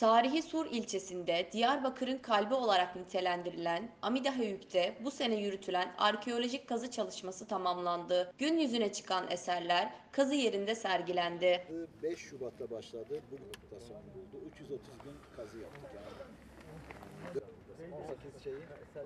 Tarihi Sur ilçesinde Diyarbakır'ın kalbi olarak nitelendirilen Amidahöyük'te bu sene yürütülen arkeolojik kazı çalışması tamamlandı. Gün yüzüne çıkan eserler kazı yerinde sergilendi. Ee, 5 Şubat'ta başladı. Bugün da son buldu. 330 gün kazı yaptık yani. 18 şeyi,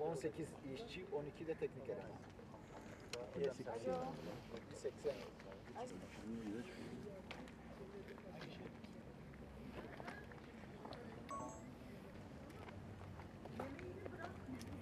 18 işçi, 12 de teknik eleman. 80